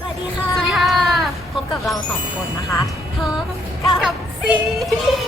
สวัสดีค่ะ สวัสดีค่ะ พบกับเราสองคนนะคะพร้อมกับกับซี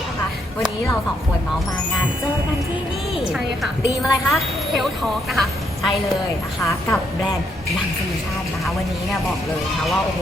นะคะวันนี้เราสองคนเนาะมางานเจอกันที่นี่ ใช่ค่ะดีมอะไรคะเทลทอล์กนะคะ ใช่เลยนะคะ กับแบรนด์ยังโซลูชันนะคะ วันนี้เนี่ยบอกเลยนะคะว่าโอ้โห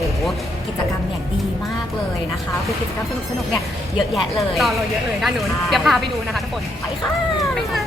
กิจกรรมเนี่ยดีมากเลยนะคะคือกิจกรรมสนุกๆเนี่ยเยอะแยะเลยรอเราเยอะเลยด้านนู้นใช่เดี๋ยวพาไปดูนะคะทุกคนไปค่ะไปค่ะ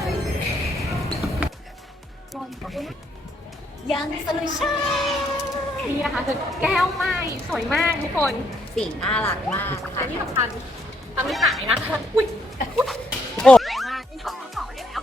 ยังโซลูชันนี่นะคะคือแก้วไม้สวยมากทุกคนสีน่ารักมากนะแต่คะที่สำคัญทำไม่ขายนะคะ อุ้ยโอ้แรงมากที่ขอขอได้แล้ว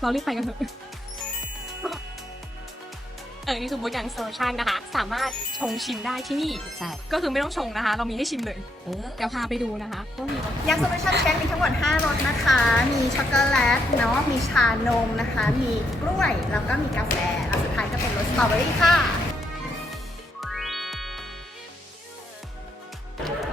เรารีบไปกันเถอะ เออนี่คือบูธยังโซลูชันนะคะ สามารถชงชิมได้ที่นี่ ใช่ก็คือไม่ต้องชงนะคะ เรามีให้ชิมเลย เออ เดี๋ยวพาไปดูนะคะว่ามีรสยังโซลูชันเชคมีทั้งหมด 5รสนะคะ มีช็อกโกแลตเนาะ มีชานมนะคะ มีกล้วย แล้วก็มีกาแฟ แล้วสุดท้ายก็เป็นรสสตรอเบอรี่ค่ะ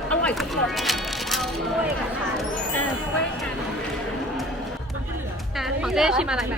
อร่อยทุกรสเอากล้วยกับชานมอ่ากล้วยชานมอะของเจ๊ชิมอะไรไหม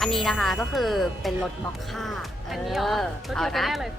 อันนี้นะคะก็คือเป็นรสมอคค่าอั นนี้เหรอรสเอาเดียวกันนะแน่เลย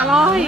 อร่อย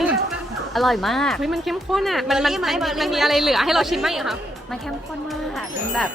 อร่อยมาก เฮ้ยมันเข้มข้นอะ มันมันเบอร์รี่ไหมมันเบอร์รี่มันไหมมีอะไรเหลือให้เราชิมบ้างอีกคะมันเข้มข้นมากมันแบบ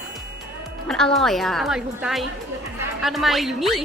มันอร่อยอะ อร่อยถูกใจเอาทำไมอยู่นี่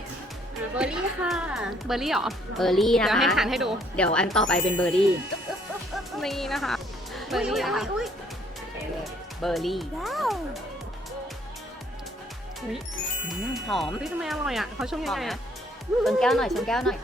เบอร์รี่ค่ะ เบอร์รี่เหรอ เบอร์รี่นะเดี๋ยวให้คะทานให้ดู เดี๋ยวอันต่อไปเป็นเบอร์รี่ นี่นะคะ เบอร์รี่นะคะเบอร์รี่ เฮ้ยอืมหอมเฮ้ยทำไมอร่อยอะเขาชงยังไงอะชนแก้วหน่อยชนแก้วหน่อย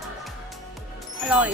อร่อย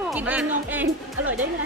หอมกินเอมากงงงเอง อร่อยได้ไง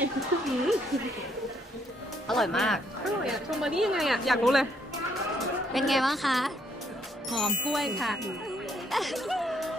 อร่อยมาก อร่อยอะชงเบอร์รี่ยังไงอะอยากรู้เลย เป็นไงบ้างคะ หอมกล้วยค่ะ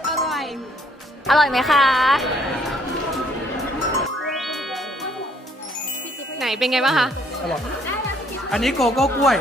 อร่อย อร่อยไหมคะ ไหนเป็นไงบ้างคะอันนี้โกโก้กล้วย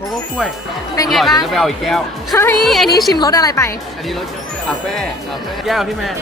โกโก้กล้วยเป็นไงบ้างอร่อยเดี๋ยวจะไปเอาอีกแก้ว เฮ้ยอันนี้ชิมรสอะไรไป อันนี้รสคาเฟ่คาเฟ่แก้วพี่แมน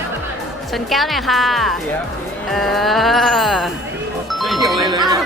ชนแก้วหน่อยค่ะ เสียเออ ไม่เกี่ยวอะไรเลยนะ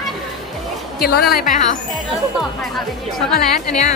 กินรสอะไรไปคะช็อกโกแลต อันเนี้ย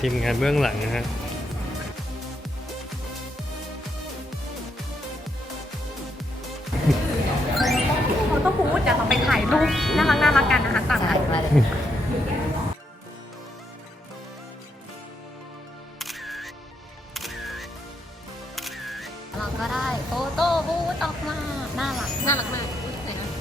ทีมงานเบื้องหลังนะฮะเราต้องพูดเดี๋ยวเราไปถ่ายรูปน่ารักน่ารักกันนะคะต่างใช่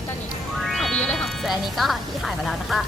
ไหนนะด้านนี้ขายดีเยอะเลยค่ะส่วนอันนี้ก็ที่ถ่ายมาแล้วนะคะ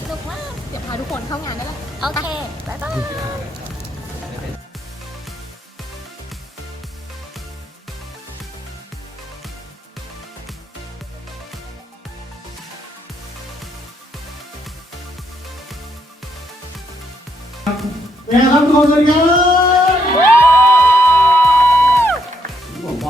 สนุกมาก เดี๋ยวพาทุกคนเข้างานได้แล้ว โอเค บ๊ายบายนะครับทุกคนสวัสดีครับ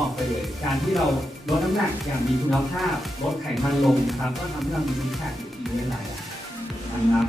ออกไปเลย การที่เราลดน้ำหนักอย่างมีคุณภาพลดไขมันลงนะครับ ก็ทำให้เรามีซิกแพคอยู่อีกเวลานะครับ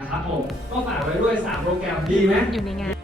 นะครับผมก็ฝากไว้ด้วย 3 โปรแกรมดีไหมอยู่ในงาน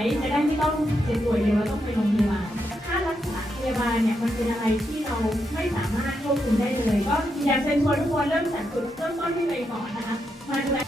จะไหมจะได้ไม่ต้องเจ็บป่วยเลยว่าต้องไปโรงพยาบาลค่ารักษาพยาบาลเนี่ยมันเป็นอะไรที่เราไม่สามารถควบคุมได้เลย ก็อยากเชิญชวนทุกคนเริ่มจากจุดเริ่มต้นที่ตัวเองก่อนนะคะมาดูแล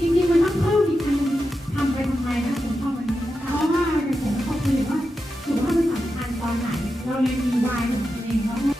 จริงๆมันต้องเข้าจริงๆทำไปทำไมนะผมชอบวันนี้นะคะเพราะว่าผมก็คุยว่าสุขภาพเป็นสำคัญตอนไหนเราเลยมีวายของตัวเองว่าก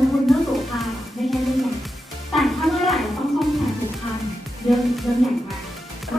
งทุนเรื่องสุขภาพไม่ใช่เรื่องใหญ่แต่ถ้าเมื่อไหร่ต้องซ่อมแซมสุขภาพเนี่ยเรื่องเรื่องใหญ่มาก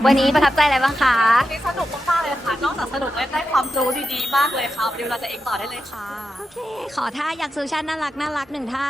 วันนี้ประทับใจอะไรบ้างคะนี่สนุกมากๆเลยค่ะ นอกจากสนุกแล้วได้ความรู้ดีๆ มากเลยค่ะวันนี้เราจะเองต่อได้เลยค่ะ โอเค ขอท่าอยากโซลูชันน่ารักน่ารักหนึ่งท่า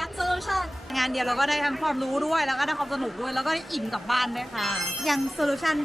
ยักษ์โซลูชันงานเดียวเราก็ได้ทั้งความรู้ด้วย แล้วก็ได้ความสนุกด้วย แล้วก็ได้อิ่มกลับบ้านด้วยค่ะ ยังโซลูชัน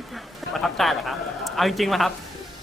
ประทับใจเหรอครับ เอาจริงๆนะครับ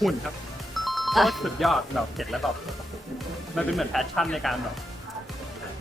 หุ่นครับโคตรสุดยอดแบบเห็นแล้วแบบมันเป็นเหมือนแพชชั่นในการแบบ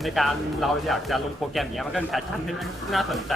ในการเราอยากจะลงโปรแกรมอย่างเนี้ยมันก็เป็นแพชชั่นที่น่าสนใจ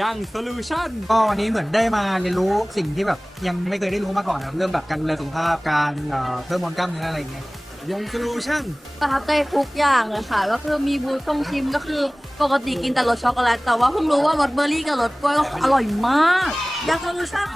ยังโซลูชันก็วันนี้เหมือนได้มาเรียนรู้สิ่งที่แบบยังไม่เคยได้รู้มาก่อนครับเรื่องแบบการดูแลสุขภาพการเอ่อเพิ่มมวลกล้ามเนื้ออะไรอย่างเงี้ยยังโซลูชั่นประทับใจทุกอย่างเลยค่ะ ก็คือมีบูธตรงชิมก็คือปกติกินแต่รสช็อกโกแลต แต่ว่าเพิ่งรู้ว่ารสเบอร์รี่กับรสกล้วยก็อร่อยมากอยากโซลูชั่น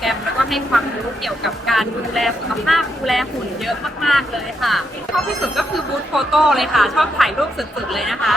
แกรมแล้วก็ให้ความรู้เกี่ยวกับการดูแลสุขภาพดูแลหุ่นเยอะมากๆเลยค่ะชอบที่สุดก็คือบูธโฟโต้เลยค่ะ ชอบถ่ายรูปสุดๆเลยนะคะ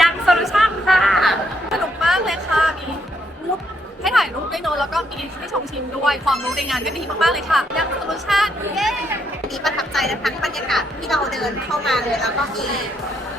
ยังโซลูชันค่ะ สนุกมากเลยค่ะ มีรูปให้ถ่ายรูปด้วยเนอะแล้วก็มีให้ชมชิมด้วย ความรู้ในงานก็ดีมากๆเลยค่ะ ยังโซลูชั่นเย้มีประทับใจและทั้งบรรยากาศที่เราเดินเข้ามาเลย แล้วก็มี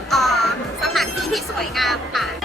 เอ่อสถานที่ที่สวยงามค่ะโซ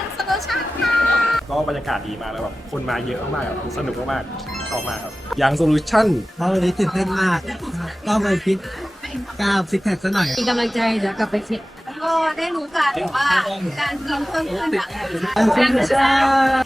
ลูชันค่ะ ก็บรรยากาศดีมากแล้วแบบคนมาเยอะมากๆครับสนุกมากๆชอบมากครับยังโซลูชันเพราะวันนี้ตื่นเต้นมากก็เลยคิดกล้ามซิกแพคซะหน่อย มีกำลังใจจะกลับไปฟิตก็ได้รู้กันว่าการกินเพิ่มขึ้นอะ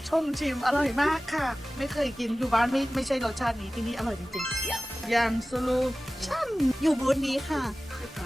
ชมชิมอร่อยมากค่ะ ไม่เคยกินอยู่บ้านไม่ไม่ใช่รสชาตินี้ที่นี่อร่อยจริงๆอย่างสลูชั่นอยู่บูธนี้ค่ะ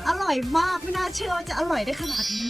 อร่อยมากไม่น่าเชื่อว่าจะอร่อยได้ขนาดนี้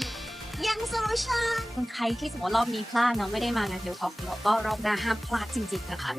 ยังโซลูชันคนใครที่สมมติรอบนี้พลาดเนาะไม่ได้มางานเดียวท็อกก็รอบหน้าห้ามพลาดจริงๆนะคะ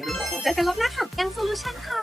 เจอกันรอบหน้าค่ะยังโซลูชันค่ะ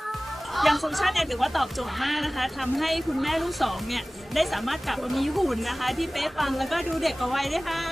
อย่างโซลูชันเนี่ยถือว่าตอบโจทย์มากนะคะทำให้คุณแม่ลูกสองเนี่ยได้สามารถกลับมามีหุ่นนะคะ ที่เป๊ะปังแล้วก็ดูเด็กกว่าวัยด้วยค่ะ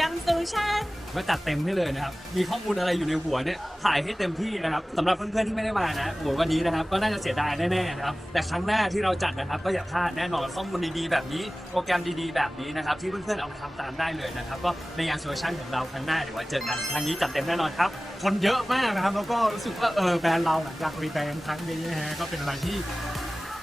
ยังโซลูชันมาจัดเต็มให้เลยนะครับ มีข้อมูลอะไรอยู่ในหัวเนี่ย ถ่ายให้เต็มที่นะครับสำหรับเพื่อนๆที่ไม่ได้มานะโอ้โหวันนี้นะครับ ก็น่าจะเสียดายแน่ๆนะครับ แต่ครั้งหน้าที่เราจัดนะครับ ก็อย่าพลาดแน่นอนข้อมูลดีๆแบบนี้ โปรแกรมดีๆแบบนี้นะครับ ที่เพื่อนๆเอามาทำตามได้เลยนะครับ ก็ในงานโซลูชันของเราครั้งหน้าเดี๋ยวไว้เจอกันครั้งนี้จัดเต็มแน่นอนครับ คนเยอะมากนะครับ แล้วก็รู้สึกว่าเออแบรนด์เราหลังจากรีแบรนด์ครั้งนี้นะฮะ ก็เป็นอะไรที่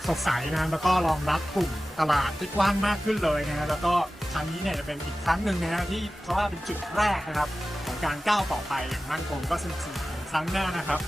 สดใสนะแล้วก็รองรับกลุ่มตลาดที่กว้างมากขึ้นเลยนะฮะแล้วก็ ครั้งนี้เนี่ยจะเป็นอีกครั้งหนึ่งนะฮะที่เพราะว่าเป็นจุดแรกนะครับ ของการก้าวต่อไปอย่างมั่นคงก็สนุกสนานครั้งหน้านะครับ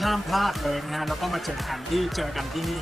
ห้ามพลาดเลยนะฮะแล้วก็มาเจอกันที่เจอกันที่นี่